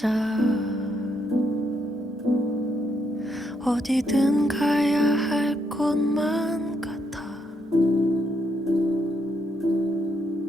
찾아 어디든 가야 할 곳만 같아.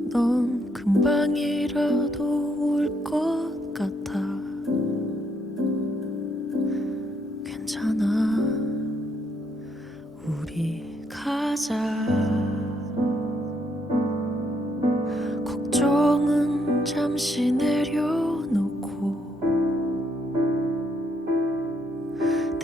넌 금방이라도 올 것 같아. 괜찮아. 우리 가자. 걱정은 잠시 내려.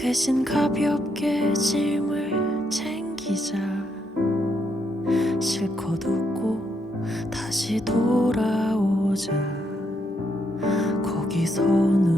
대신 가볍게 짐을 챙기자. 실컷 웃고 다시 돌아오자. 거기서는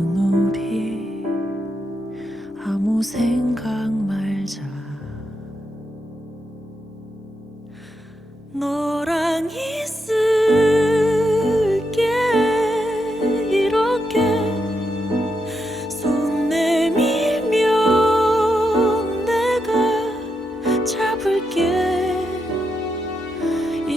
잡을게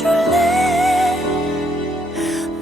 맞춰줄래?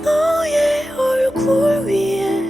너의 얼굴 위에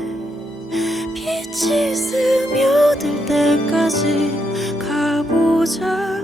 빛이 스며들 때까지 가보자.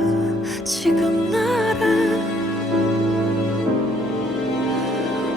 지금 나랑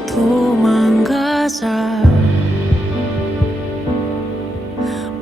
도망가자.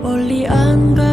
멀리 안 가